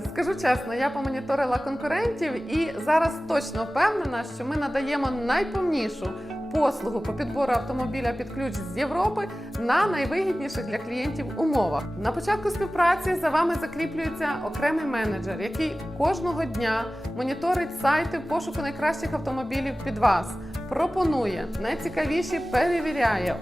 Скажу чесно, я помоніторила конкурентів і зараз точно впевнена, що ми надаємо найповнішу послугу по підбору автомобіля під ключ з Європи на найвигідніших для клієнтів умовах. На початку співпраці за вами закріплюється окремий менеджер, який кожного дня моніторить сайти пошуку найкращих автомобілів під вас. Пропонує найцікавіші, перевіряє,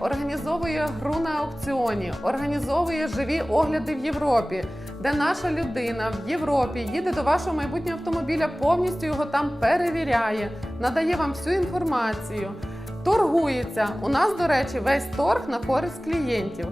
організовує гру на аукціоні, організовує живі огляди в Європі, де наша людина в Європі їде до вашого майбутнього автомобіля, повністю його там перевіряє, надає вам всю інформацію, торгується. У нас, до речі, весь торг на користь клієнтів.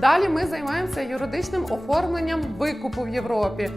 Далі ми займаємося юридичним оформленням викупу в Європі.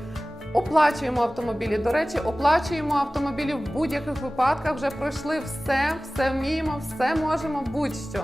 Оплачуємо автомобілі. До речі, оплачуємо автомобілі в будь-яких випадках. Вже пройшли все, все вміємо, все можемо, будь-що.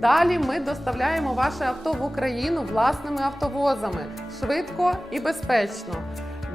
Далі ми доставляємо ваше авто в Україну власними автовозами швидко і безпечно.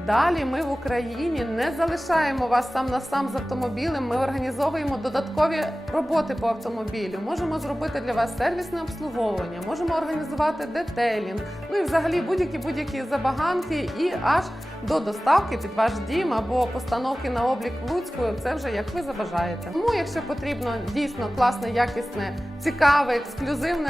Далі ми в Україні не залишаємо вас сам на сам з автомобілем. Ми організовуємо додаткові роботи по автомобілю. Можемо зробити для вас сервісне обслуговування, можемо організувати детейлінг, ну і взагалі будь-які будь-які забаганки, і аж до доставки під ваш дім або постановки на облік в Луцьку. Це вже як ви забажаєте. Тому, якщо потрібно дійсно класне, якісне, цікаве, ексклюзивне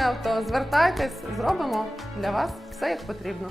авто, звертайтесь, зробимо для вас все як потрібно.